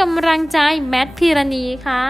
กำลังใจแมทพีรณีค่ะ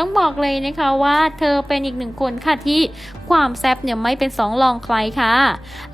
ต้องบอกเลยนะคะว่าเธอเป็นอีกหนึ่งคนค่ะที่ความแซ่บเนี่ยไม่เป็นสองรองใครค่ะ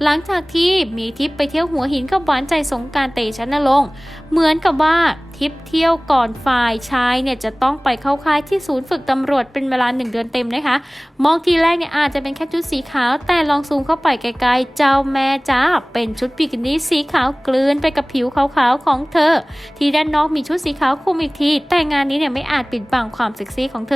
หลังจากที่มีทิปไปเที่ยวหัวหินกับหวานใจสงการเตชะนรงเหมือนกับว่าทิปเที่ยวก่อนฝ่ายชายเนี่ยจะต้องไปเข้าค่ายที่ศูนย์ฝึกตำรวจเป็นเวลาหนึ่งเดือนเต็มนะคะ มองทีแรกเนี่ยอาจจะเป็นแค่ชุดสีขาว แต่ลองซูมเข้าไปไกลๆ เจ้าแม่จ้า เป็นชุดบิกินี่สีขาวกลืนไปกับผิวขาวๆของเธอ ที่ด้านนอกมีชุดสีขาวคลุมอีกที แต่งานนี้เนี่ยไม่อาจปิดบังความเซ็กซี่ของเธอ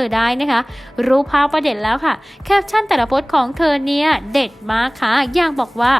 ได้นะคะ รู้ภาพประเด็นแล้วค่ะ แคปชั่นแต่ละโพสต์ของเธอเนี่ยเด็ดมากค่ะอย่างบอกว่า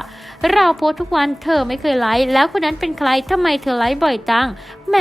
เราโพสทุกวันเธอไม่เคยไลค์แล้วคนนั้นเป็นใครทำไมเธอไลค์บ่อยจังแหม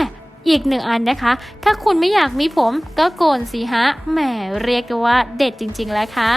อีกหนึ่งอันนะคะ ถ้าคุณไม่อยากมีผมก็โกนสิฮะ แหมเรียกว่าเด็ดจริง ๆ แล้วค่ะ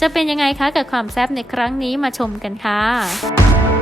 จะเป็นยังไงคะกับความแซ่บในครั้งนี้มาชมกันค่ะ